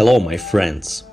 Hello my friends!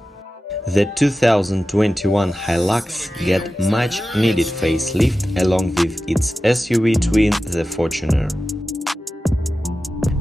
The 2021 Hilux get much needed facelift along with its SUV twin the Fortuner.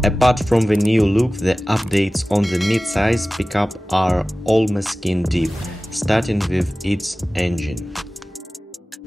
Apart from the new look, the updates on the mid-size pickup are almost skin deep, starting with its engine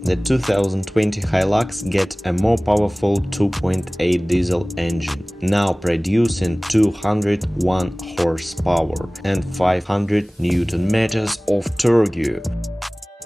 the 2020 Hilux get a more powerful 2.8 diesel engine, now producing 201 horsepower and 500 Newton meters of torque.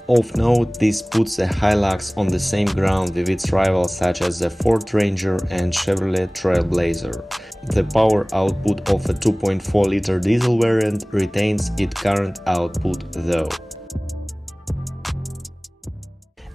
Of note, this puts the Hilux on the same ground with its rivals such as the Ford Ranger and Chevrolet Trailblazer. The power output of a 2.4-liter diesel variant retains its current output though.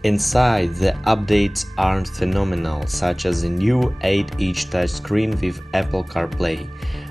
Inside, the updates aren't phenomenal, such as a new 8-inch touchscreen with Apple CarPlay,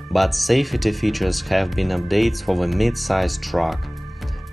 but safety features have been updates for the mid-sized truck.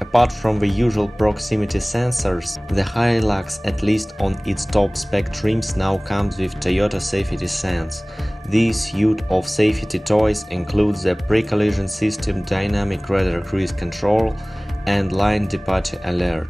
Apart from the usual proximity sensors, the Hilux, at least on its top spec trims, now comes with Toyota Safety Sense. This suite of safety toys includes the pre-collision system, dynamic radar cruise control, and lane departure alert.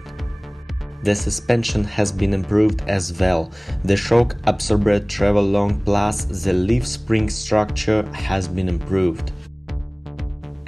The suspension has been improved as well. The shock absorber travel long plus the leaf spring structure has been improved.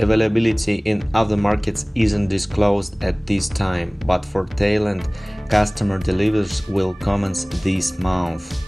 Availability in other markets isn't disclosed at this time, but for Thailand, customer deliveries will commence this month.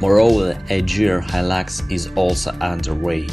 Moreover, a GR Hilux is also underway,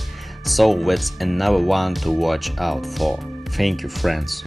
so that's another one to watch out for. Thank you friends.